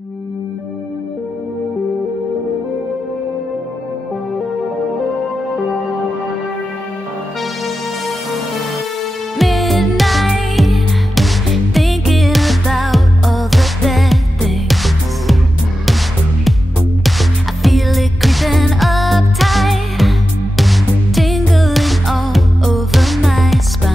Midnight,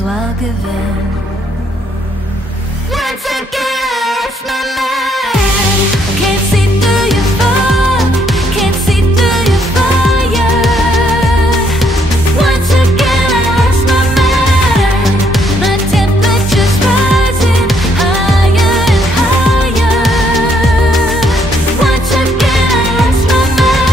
Might as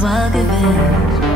Here we